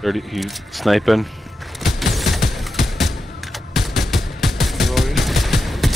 30, he's sniping.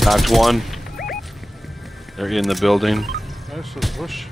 Knocked one. They're in the building. Nice, let's push.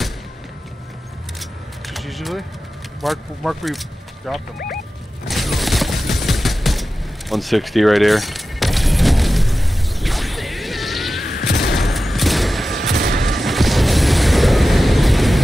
Strategically. Mark, mark where you dropped them. 160 right here.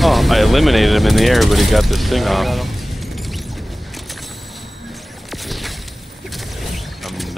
Oh, I eliminated him in the air, but he got this thing got off.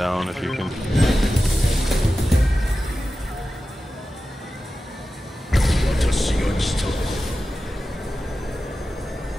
Down if you can.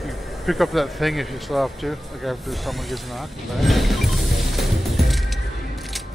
You pick up that thing if you still have to, like after someone gets knocked. Back.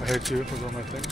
I hate it was on my thing.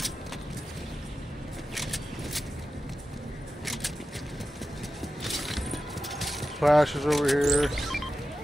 Splash is over here.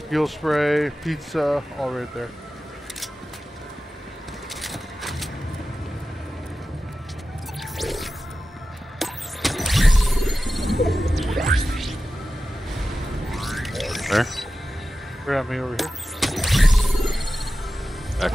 Heal spray, pizza, all right there.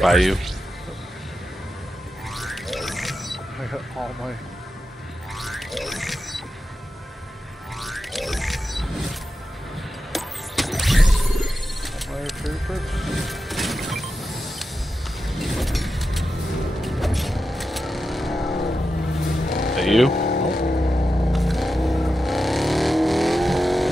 Back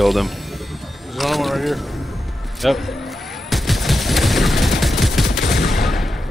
Killed him. There's another one right here. Yep.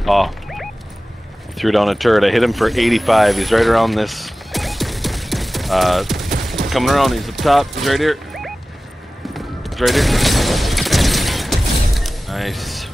Oh. Threw down a turret. I hit him for 85. He's right around this. Uh, coming around. He's up top. He's right here. He's right here. Nice.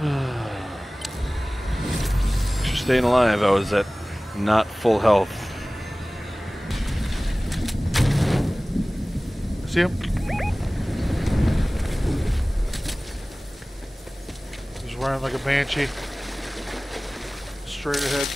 Staying alive, I was at not full health. See him? He's running like a banshee. Straight ahead.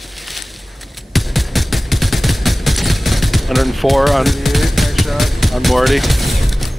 104 on, nice shot. on Morty.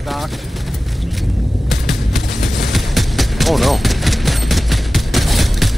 Knocked. Oh no.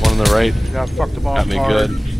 One on the right. Yeah, fucked him off Got me hard. good.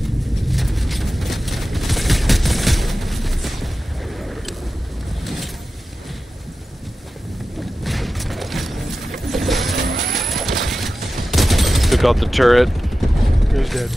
Out the turret. He was dead.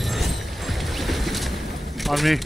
On me.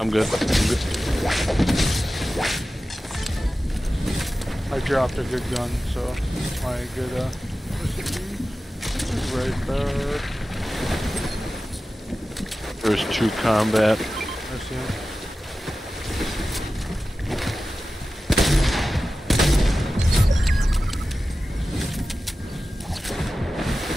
I'm good. I'm good. I dropped a good gun, so my good uh right there. There's true combat. I see him.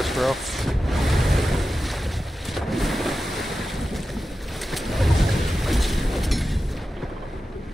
West, bro.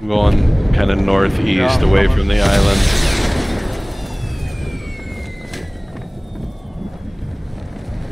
I'm going kind of northeast Yeah, away from the island.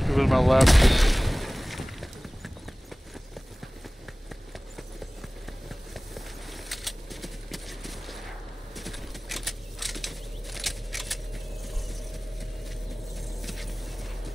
He was my left.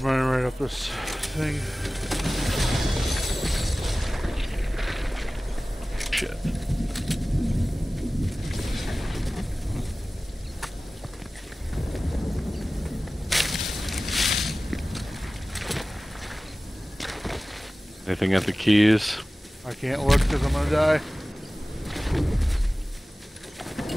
Running right up this thing. Shit. Anything at the keys? I can't look because I'm gonna die.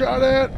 shot at.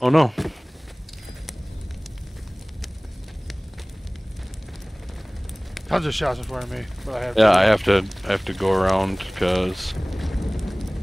Oh no. Tons of shots in front of me, but I have. Yeah, to. I have to. I have to go around because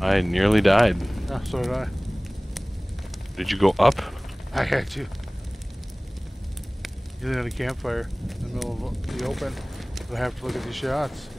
I nearly died. Yeah, so did I. Did you go up? I had to. You're on a campfire in the middle of the open. I have to look at these shots.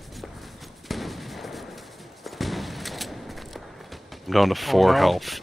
I'm down to four oh, no. health.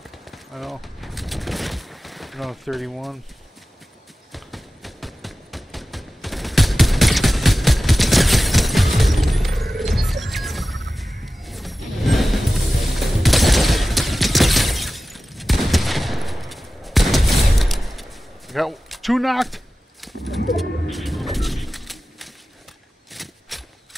I know. I'm on 31. I got two knocked.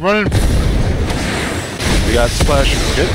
Running. We got splash. Hit.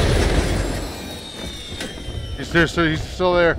He's there, so he's still there.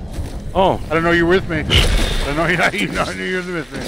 Oh, I don't know you're with me. I know you're not. You know, I knew you were with me.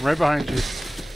I'm right behind you.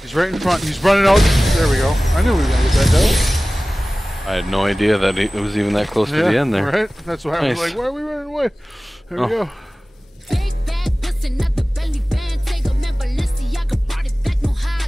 He's right in front. He's running out. There we go. I knew we were gonna get that done. I had no idea that it was even that close to the end there. Right. That's why I was like, why are we running away? Here Oh. we go.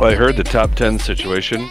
Well, I heard the top 10 situation,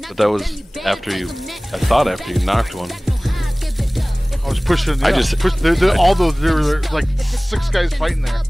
but that was after you, I thought after you knocked one. I was pushing. I just- push, there, there, all those there were like six guys fighting there.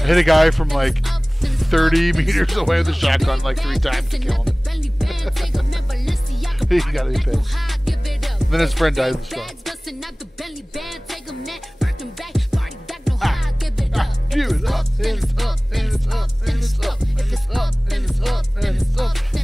I hit a guy from like 30 meters away with a shotgun like three times to kill him. He gotta be pissed. Then his friend died in the spot.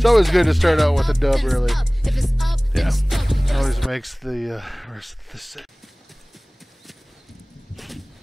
It's always good to start out with a dub, really. Yeah. Always makes the uh, rest of the set.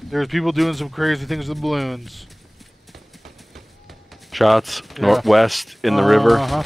There's people doing some crazy things with balloons. Shots Yeah. northwest in the river. Uh-huh.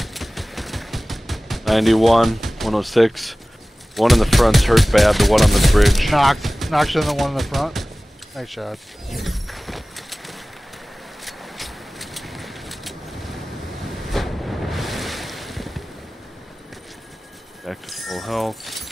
91, 106. One in the front's hurt bad. The one on the bridge. Knocked. Knocked on the one in the front. Nice shot. Back to full health.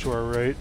To our right.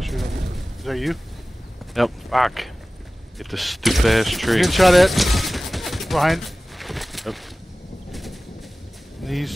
Shoot him. Is that you? Yep. Fuck. Get the stupid ass tree. Getting shot at. Behind. Yep. The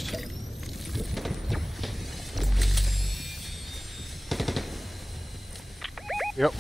Yep.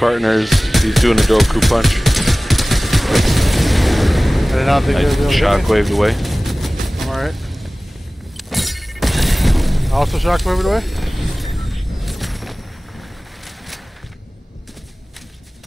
Partners, he's doing a Doku punch. I did not think I they were able to hit me. shockwaved away. I'm alright. Also shockwave it away.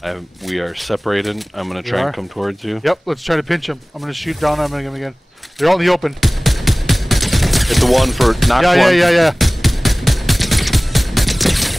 I, we are separated. I'm gonna try are? and come towards you. Yep, let's try to pinch him. I'm gonna shoot down on him again. They're out in the open. Hit the one for knock yeah, one. yeah, yeah, yeah.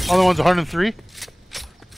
Other one's 103.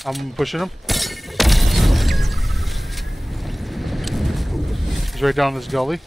I'm pushing him. He's right down this gully.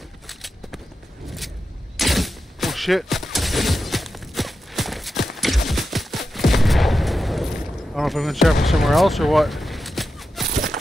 Oh shit. I don't know if I'm getting shot from somewhere else or what.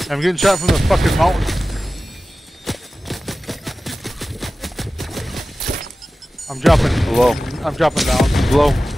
I'm getting shot from the fucking mountain. I'm dropping. Below. I'm dropping down. Below.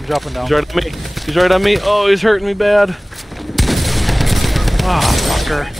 I'm dropping down. He's right on me. He's right on me. Oh, he's hurting me bad. Ah, fucker.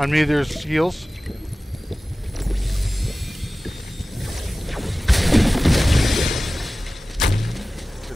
On me, there's heals.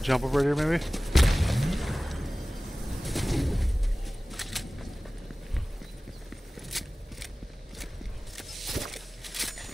Jump over right here, maybe?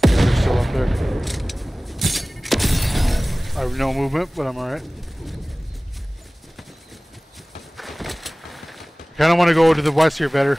Yeah, they're still up there. I have no movement, but I'm alright. Kind of want to go to the west here better.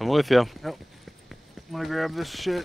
I'm with you. I'm gonna grab this shit.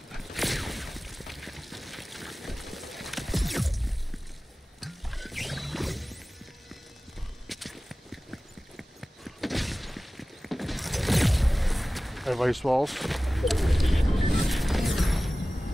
Have ice walls.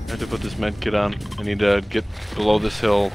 I have to put this med kit on. I need to get below this hill.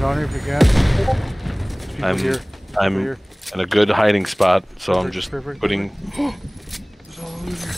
Down here if you can. I'm- here. I'm- here. In a good hiding spot, so I'm just perfect, putting But all over here.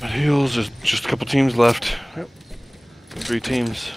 my heals. There's just a couple teams left. Yep. Three teams.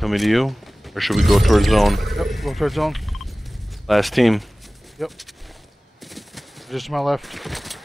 Coming to you, or should we go towards zone? Yep, go towards zone. Last team. Yep. Just to my left.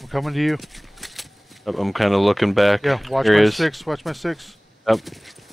I'm coming to you. Yep, I'm kind of looking back. Yeah, watch Here my is. six. Watch my six. Yep,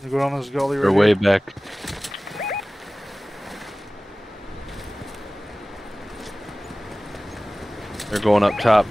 I'm go down this gully they're right way here. back. They're going up top.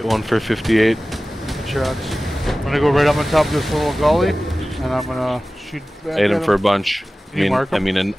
Get one for 58. Good shots. I'm gonna go right up on top of this little gully, and I'm gonna shoot back I hit at him for a bunch. I you mean, I mean, and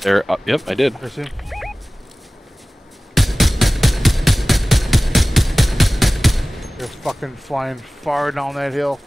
they're up. Yep, I did. I see. They're fucking flying far down that hill.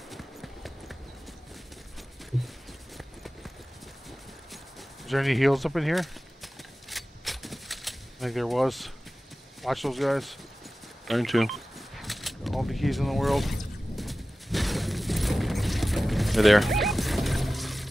Is there any heals up in here? I think there was. Watch those guys. Trying to. All the keys in the world. They're there.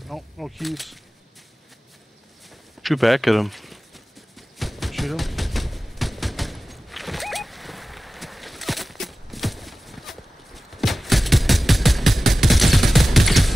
No, no keys. Shoot back at him. Shoot him.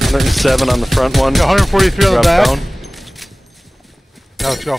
Hundred and seven on the front one. Got 143 on the back. down. Yeah, let's go.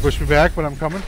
Push me back, but I'm coming.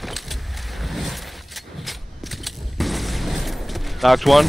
Knocked one.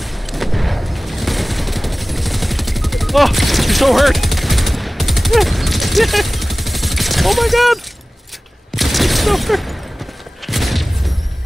Oh, you're so hurt. oh my god. He's so hurt.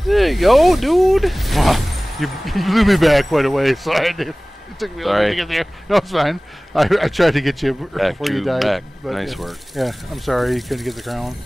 There you go, dude. Ah, you, you blew me back quite a way, so I had to, it took me a while Sorry. to get there. No, it's fine. I, I tried to get you Back before you died. back. but nice yeah. work. Yeah, I'm sorry you couldn't get the crown.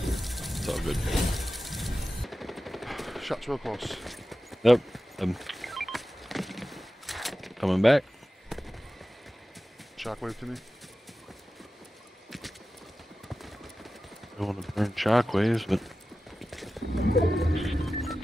It's all good. Shots real close. Yep. I'm coming back. Shockwave to me. I don't want to burn shockwaves, but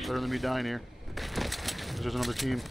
Better than me dying here. 'Cause there's another team.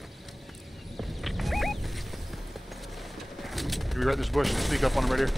Can we right in this bush and sneak up on them right here?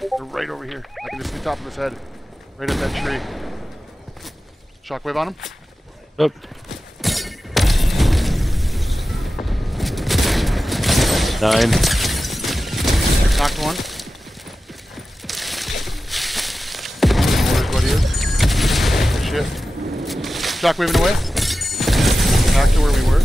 They're right over here. I can just see the top of his head. Right at that tree. Shockwave on him. Yep. Nine. Knocked one. Where's what he is? Oh shit. Shockwaving away. Back to where we were.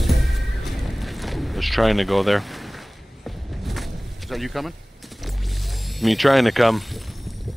Was trying to go there. Is that you coming? Me trying to come.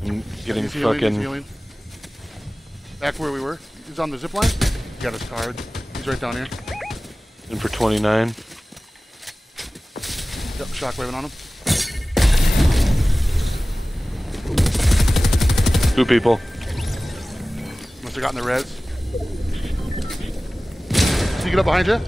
I'm getting He's healing, he's fucking. healing. Back where we were. He's on the zip line. He got his card. He's right down here. In for 29. Yep, shockwaving on him. Two people. Must have gotten the res. Sneak it up behind you.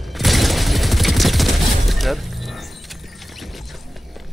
Dead.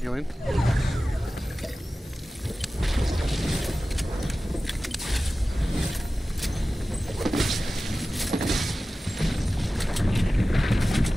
Healing.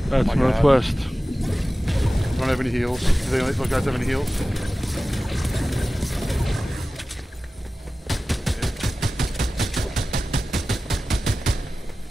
That's northwest. God. Don't have any heals. Do they, those guys have any heals?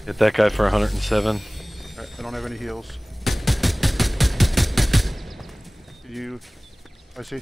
Hit that guy for 107. Alright, I don't have any heals. You... I see.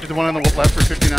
Get the one on the left for 59.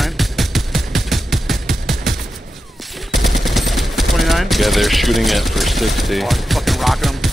29. Yeah, they're shooting at for 60. Oh, fucking rocking them.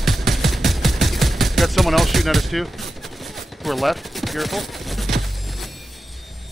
Got someone else shooting at us too. To our left. Careful.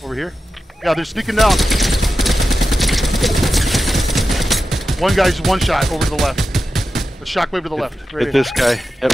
Over here. Yeah, they're sneaking down. One guy's one shot over to the left. A shockwave to the left. Right Hit here. this guy. Yep.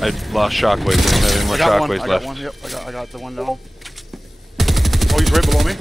I lost shockwaves. I don't have any more I got one. shockwaves I got left. one. Yep, I got, I got the one down. Oh, he's right below me.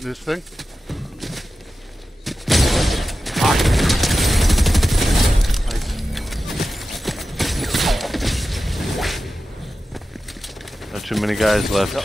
This thing. Ah. Too many guys left. Yep.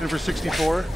In for 64.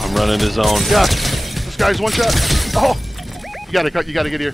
I'm running his own. Yeah, this guy's one shot. Oh, you gotta cut. You gotta get here.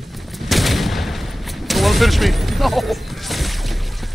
Don't let him finish me. No.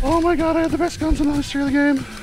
Oh my god, I had the best guns in the history of the game.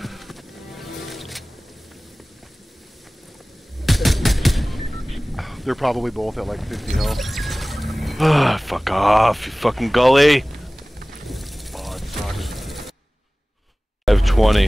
They're probably both at like 50 health. Ah, fuck off, you fucking gully. Oh, it sucks. I have 20.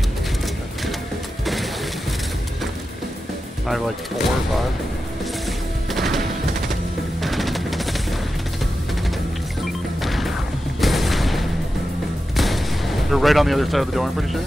I have like four or five. They're right on the other side of the door, I'm pretty sure.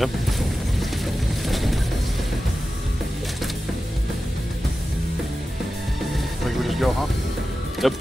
Yep. I think we just go, huh? Yep.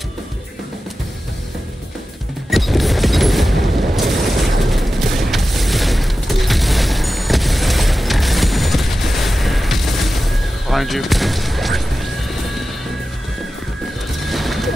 Behind you.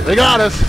They got us.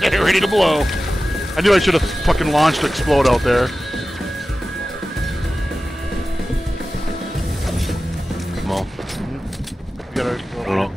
Get ready to blow. I knew I should have fucking launched to explode out there. I don't know.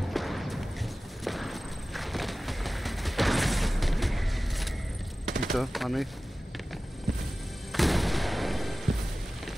Pizza on me.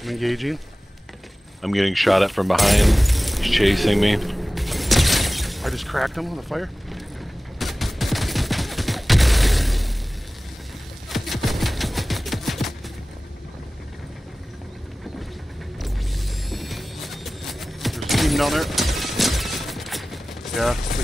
I'm engaging. I'm getting shot at from behind. He's chasing me. I just cracked him on the fire.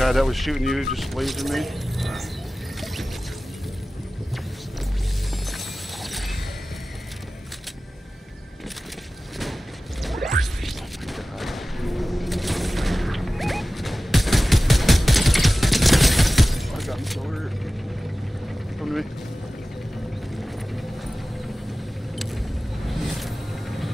Guy that was shooting you just lasered me.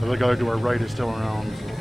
The guy to our right is still around. so-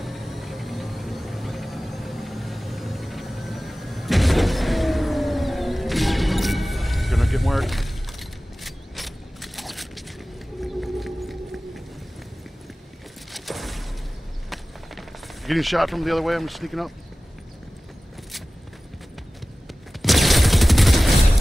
Getting shot from the other way. I'm sneaking up.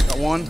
Got one.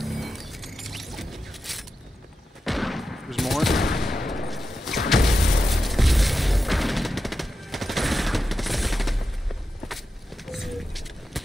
There's more.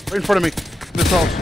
Right in front of me. This house.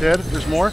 Dead. There's more.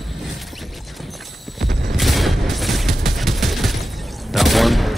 That one.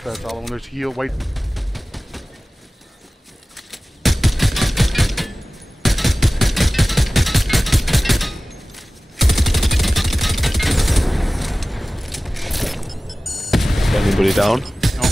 I don't know if that's all of them. There's heal. White. Got anybody down? No.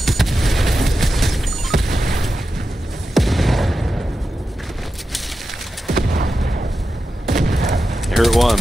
Hurt one.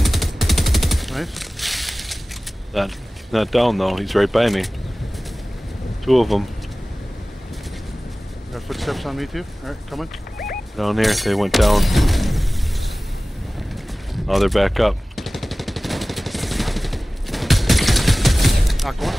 Nice. Not, not down though. He's right by me. Two of them Got footsteps on me too. All right, coming. down there. They went down. Oh, they're back up. Knocked one.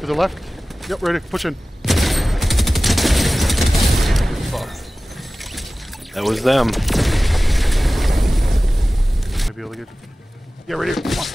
To the left. Yep, ready. Push in. That was them. Might be able to get. Yeah, right here.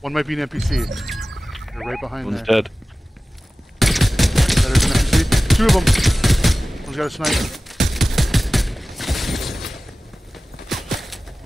One might be an NPC. They're right behind One's there. dead. That is an NPC. Two of them. One's got a sniper.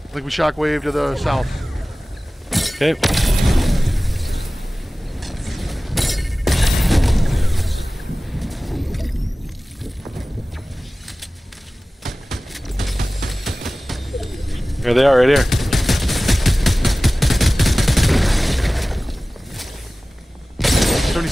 I think we shockwave to the south. Okay. Here they are, right here.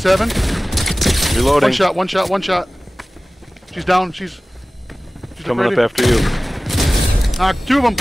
Seventy-seven. Reloading. One shot. One shot. One shot. She's down. She's. she's Coming up after you. Knock two of them.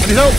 I need help.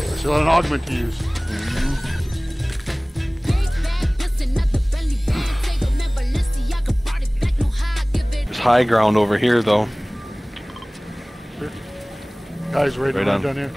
I still had an augment to use. There's high ground over here, though. Guys, Right right on. down here.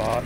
Let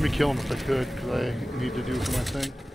me kill him if I could, because I need to do for my thing.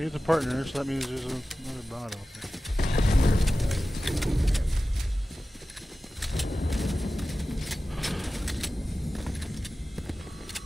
He's a partner, so that means there's another bot out there.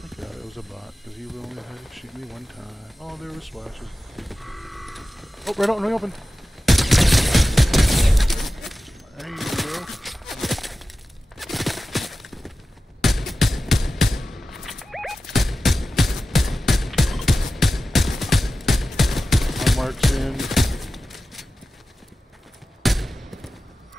Thank God it was a bot, because he only had to shoot me one time. Oh, there were splashes. Oh, right in the open.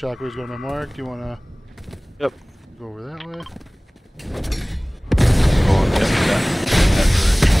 Shockwave's going to my mark. Do you want to Yep. go over that way? Going, yep, that-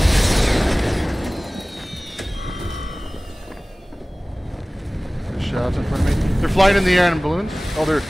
that shots in front of me. They're flying in the air in balloons. Oh, they're.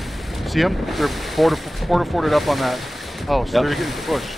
See them? They're porta, forted up on that house. Yep. They're getting pushed.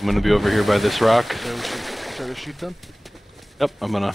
I'm gonna be over here by this rock. Should try to shoot them. Yep, I'm gonna.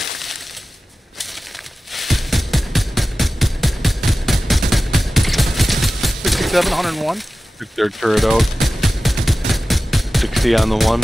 Sixty-seven, 101. Took their turret out. 60 on the one.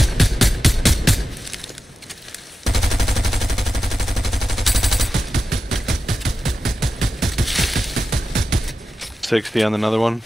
Sixty on another one.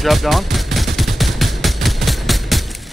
Drop down.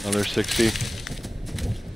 Another sixty.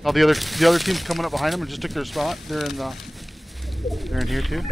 Oh, the other the other team's coming up behind them and just took their spot. They're in the. They're in here too.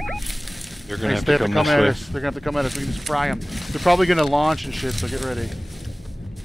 They're gonna have they to have to come at us. They're gonna have to come at us. We can just fry them. They're probably gonna launch and shit. So get ready.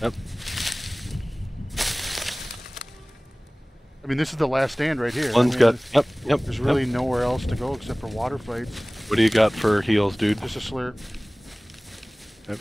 Yep. I mean, this is the last stand right here. I One's mean, got. Yep. Yep. There's yep. really nowhere else to go except for water fights. What do you got for heals, dude? Just a slurp. Yep.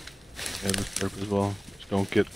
Yeah, this slurp as well. Just don't get.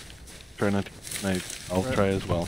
Try not to. Night. I'll Right. try as well.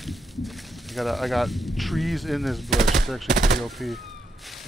I got a, I got trees in this bush. It's actually pretty OP.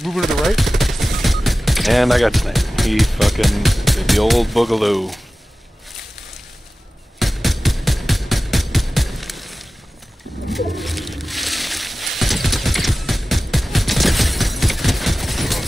Moving to the right. And I got sniped. He fucking did the old boogaloo.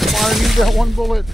Come on, I need that one bullet.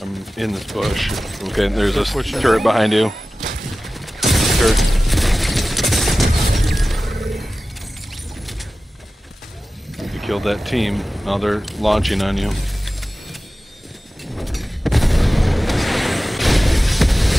I'm in this bush. Okay, there's a turret behind you. Turret. Killed that team. Now they're launching on you.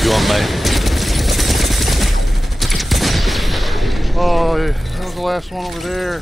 You on my Oh, that was the last one over there.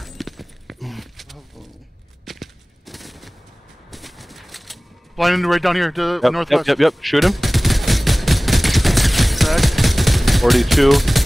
Flying into right down here to yep, northwest. Yep, yep, yep. Shoot him. Crack. 42.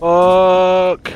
Fuck.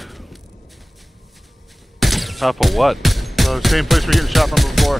Top of what? So same place we're getting shot from before.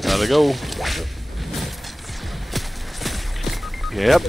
Gotta go. Yep.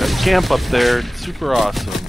Got camp up there. It's super awesome.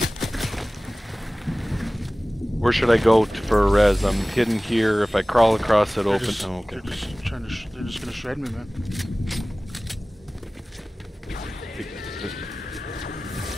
Where should I go for a res? I'm hidden here. If I crawl across it, They're open. just, oh, okay. they're just trying to. Sh they're just gonna shred me, man.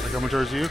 Like how much are you?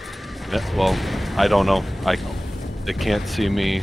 Yeah, well, I don't know. I they can't see me.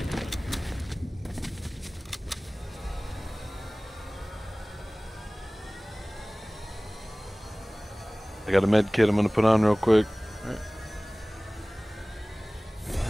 I got a med kit I'm gonna put on real quick. I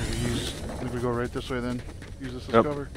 could use. I think we go right this way then. Use this as Yep. cover.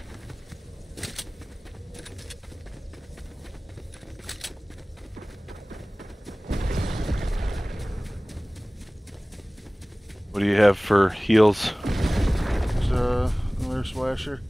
What do you have for heals? There's uh, another splasher.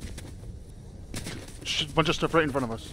Sh bunch of stuff right in front of us.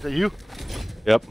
Is that you? Yep.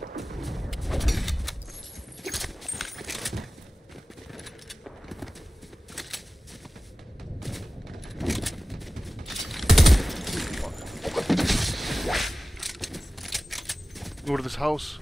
Go to this house.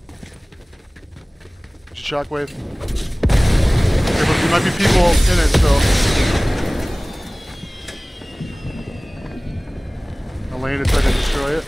Shockwave. There, might be people in it, so. I'll land it so I can destroy it.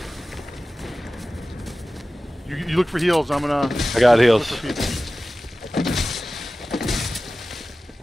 Look for heals. I'm gonna I got heals.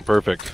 Perfect.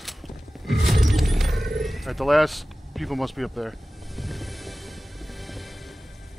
Alright, the last people must be up there.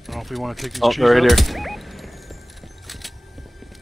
I don't know if we want to take these Oh, they're right up. here.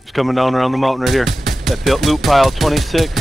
It's coming down around the mountain right here. That loot pile 26.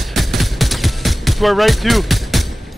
To our right, too.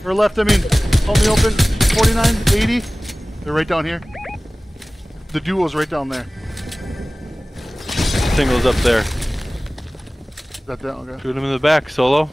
Or left, I mean. Help me open. 49, 80. They're right down here. The duo's right down there. Singles up there. Is that that? Okay. Shoot him in the back, solo.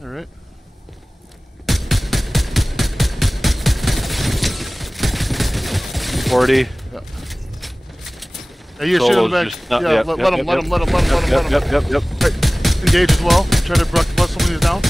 Alright. Forty. Yeah. Hey, you shoot in the back. not- yeah, yep, let, yep, let him, yep, let him, let him, let him, let him, let him, Yep, let him. yep, yep, yep. Right. Engage as well. Try to bust somebody who's down.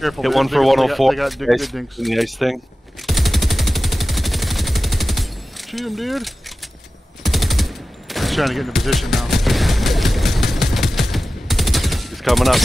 Careful. Hit they- one they for got- 104. They got, oh they got Ice- good dinks. in the ice thing. Shoot him, dude. He's trying to get into position now. He's coming up.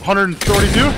132.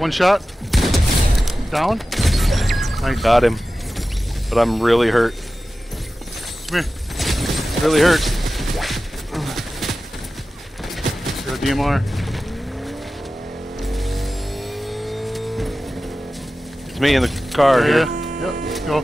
One shot. Down. Nice. Got him. But I'm really hurt. Come here. Really hurt. Got a DMR. It's me in the car Yeah, here. yeah. Yep. Go.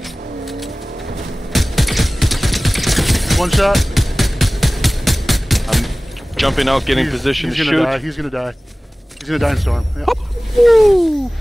One shot. I'm jumping out, getting He's- position he's to gonna shoot. Die. He's gonna die. He's gonna die in storm. Yeah. Oh.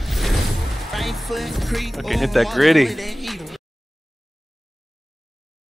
I can hit that griddy.